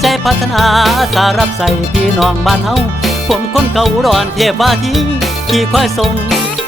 ใจพัฒนาสารับใส่พี่น้องบ้านเฮาผมคนเก่าอุดอนเทพวาทีที่คอยส่ง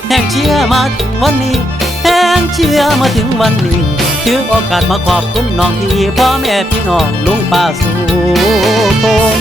แห่งเชียมาถึงวันนี้แห้งเชื่อมาถึงวันนี้ถือโอกาสมาขอบคุณน้องที่พ่อแม่พี่น้องลุงป้าสู่คน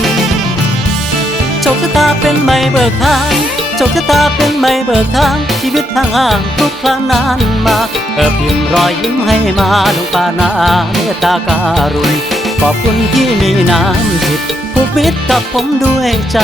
โชคชะตาเป็นไม่เบิกทางโชคชะตาเป็นไม่เบิกทางชีวิตทางห่างทุกครั้งนานมาเออพิมรอยยิ้มให้มาลุงป้านาเมตตาการุณ ขอบคุณที่มีน้ำจิตผูกมิตรกับผมด้วยใจ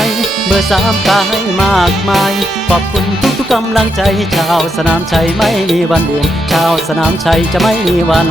เบอร์สามกายมากมาย ขอบคุณทุกๆกำลังใจ ชาวสนามชัยไม่มีวันเดือนชาวสนามชัยจะไม่มีวัน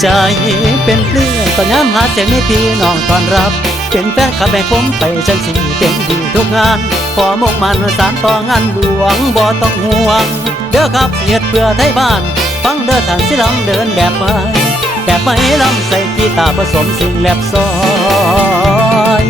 ใจเป็นเปลื่อนตอนย้ำหาเสียงในพี่น้องตอนรับ เป็นแฟนขับแบ่งผมไปจังสีเต็มที่ทุกงานพอมุ่งมันสารต่องานหลวงบ่ต้องห่วง เด้อครับเสียดเพื่อไทยบ้าน ฟังเด้อท่านสิลำเดินแบบไม้แบบไม้ลำใส่กีตาผสมสิ่งแลบซอย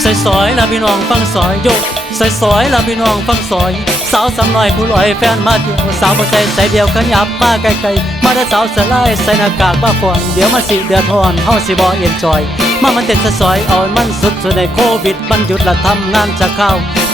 ใส่ซอยละพี่น้องฟังซอยยกใส่ซอยละพี่น้องฟังซอย สาวสำน้อยผู้ลอยแฟนมาเที่ยวสาวบ่ใส่ใส่เดียวขยับมาไกลๆมาได้อสาวสลายใส่หน้ากากมาฝอนเดี๋ยวมาสิเดือดร้อนเฮาสิบ่เอ็นจอย มามันเต้นสะซอยเอามันสุดสุดในโควิดมันหยุดละทำงานจะเข้า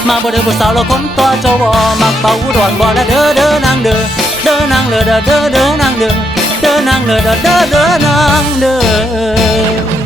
มาบ่เด้อผู้สาวเราคนตัวเจ้าบ่มักเป่าอุดรบ่ละเด้อเด้อนางเด้อเด้อนางเด้อเด้อเด้อนางเด้อเด้อนางเด้อเด้อเด้อเด้อนางเด้อ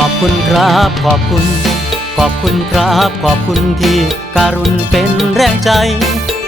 ขอบคุณครับ ขอบคุณ ขอบคุณครับ ขอบคุณที่การุณเป็นแรงใจ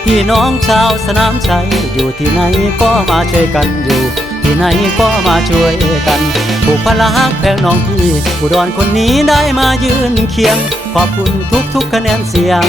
พี่น้องชาวสนามชัยอยู่ที่ไหนก็มาช่วยกันอยู่ ที่ไหนก็มาช่วยกันผูกพลักแพงน้องพี่อุดรคนนี้ได้มายืนเคียง ขอบคุณทุกๆคะแนนเสียง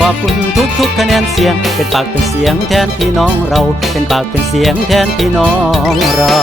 ขอบคุณทุกๆคะแนนเสียง เป็นปากเป็นเสียงแทนพี่น้องเรา เป็นปากเป็นเสียงแทนพี่น้องเรา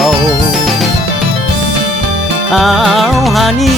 อ้านี่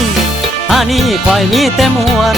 ฮานี่คอยมีแต่มวน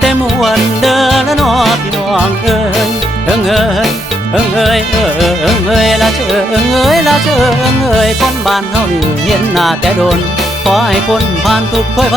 แต่มวนเด้อละน้อพี่น้องเอ้ยเอิงเอ้ยเอิงเอ้ยเอิงเอิงเอ้ยละเชอเอิงเอ้ยละเชอเอิงเอ้ยคนบ้านเฮานี่เห็นหน้าแต่โดนขอให้พ้นผ่านทุกข์ค่อยไป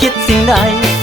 คิดสิ่งใด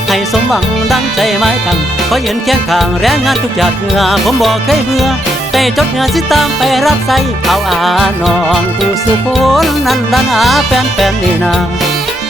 ให้สมหวังดังใจหมายตั้งขอยืนเคียงข้างแรงงานทุกหยาดเหงื่อผมบอกเคยเบื่อแต่จดเหงื่อสิตามไปรับใส่เอาอาน้องผู้สุพลนั่นละนาแฟนแฟนนี่นา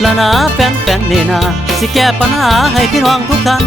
ละนะแฟนแฟนนี่นาสิแก้ปัญหาให้พี่น้องทุกท่าน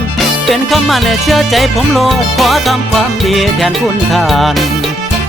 เป็นคำมันให้เชื่อใจผมโลดขอทำความดีแทนคุณทาน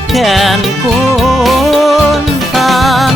แทนคุณทาน